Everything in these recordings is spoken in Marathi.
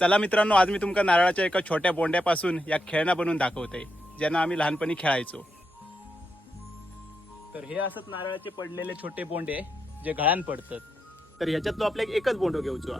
चला मित्रांनो आज मी तुमका नारळाच्या एका छोट्या बोंड्यापासून या खेळणा बनवून दाखवते ज्यांना आम्ही लहानपणी खेळायचो. तर हे असत नारळाचे पडलेले छोटे बोंडे जे गळान पडतात. तर ह्याच्यातलो आपल्याक एकच बोंडो घेऊचो.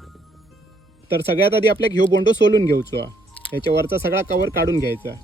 तर सगळ्यात आधी आपल्याक ह्यो बोंडो सोलून घेऊचो. ह्याच्यावरचा सगळा कवर काढून घ्यायचा.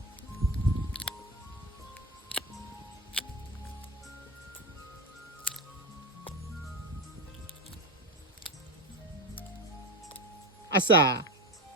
असा.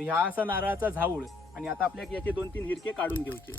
ह्या असा नारळाचा झाऊळ आणि आता आपल्या याचे दोन तीन हिरके काढून घ्यायचे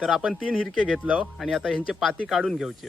तर आपण तीन हिरके घेतलं आणि आता ह्यांचे पाती काढून घ्यायचे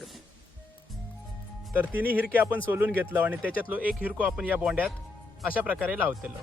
तर तिन्ही हिरके आपण सोलून घेतलं आणि त्याच्यातलो एक हिरको आपण या बोंड्यात अशा प्रकारे लावतेलो.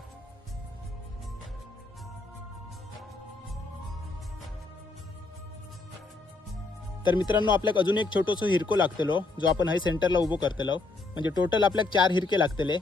तर मित्रांनो आपल्याक अजून एक छोटोसो हिरको लागतलो जो आपण हे सेंटरला उभो करतलो. म्हणजे टोटल आपल्याक चार हिरके लागतले.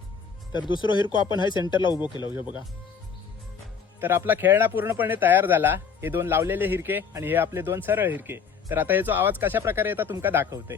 तर दुसरो हिरको आपण हे सेंटरला उभो केलं जो बघा. तर आपला खेळणा पूर्णपणे तयार झाला. हे दोन लावलेले हिरके आणि हे आपले दोन सरळ हिरके. तर आता ह्याचा आवाज कशा प्रकारे येतात तुमका दाखवतंय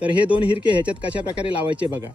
तर हे दोन हिरके ह्याच्यात कशा प्रकारे लावायचे बघा.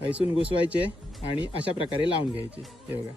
हैसून घुसवायचे आणि अशा प्रकारे लावून घ्यायचे. हे बघा.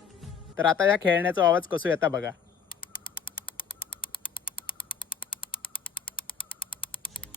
तर आता या खेळण्याचा आवाज कसो येता बघा.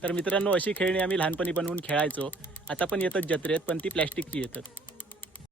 तर मित्रांनो अशी खेळणी आम्ही लहानपणी बनवून खेळायचो. आता पण येतात जत्रेत पण ती प्लॅस्टिकची येतात.